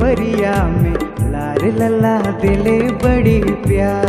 परिया में लार लला दिले बड़ी प्यार।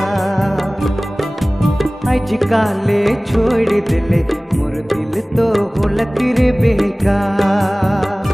आज काले छोड़ दिले, मोर दिल तो होलक रे बेकार।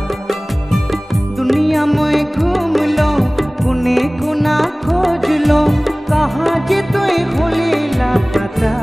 दुनिया में घूम लो कुने कुना खोज लो, कहाँ जे तो होले ला पता।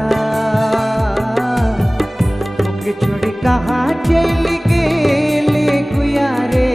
छोड़ी कहाँ चल गेले गुया रे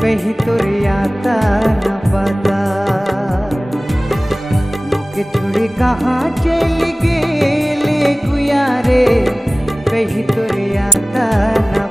कहीं तोर आता न पता छुड़ी कहाँ चल गेले गुया रे कहीं तो आता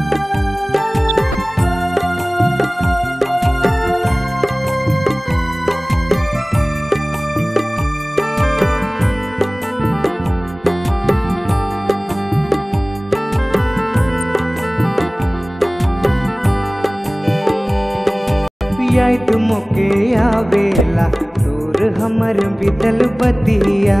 पियाई तुमके आवेला तोर हमर बितल बतिया।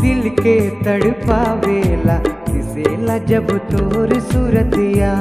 दिल के तड़पावेला दिसेला जब तोर सूरतिया।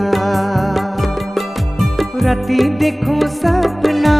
राती देखो सपना,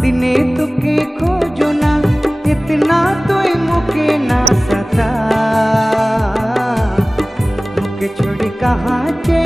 दिने तुके खोजो ना, इतना तो मुके ना सता। मुके छोड़ी कहाँ चल?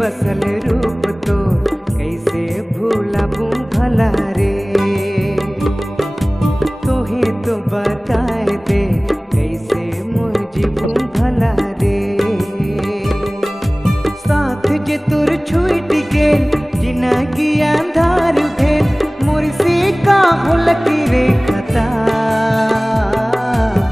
बसल रूप तो कैसे भूला भला रे? तोहे तो बताए दे, कैसे मुझे भला रे? साथ जे तुर छूट गेल जिनगी अंधार भेल मोर से का होलकी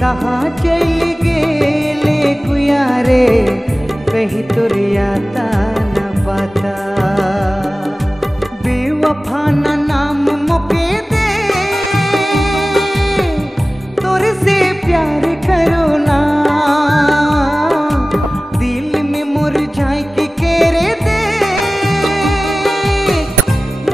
कहाँ चल गेले ले रे कहीं तुर याता न पता। बेवफा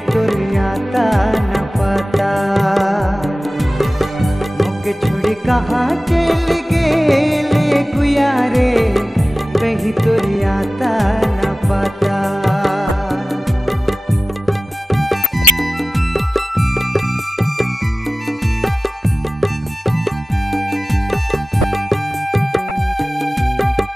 आता न पता। छोड़ी कहाँ चल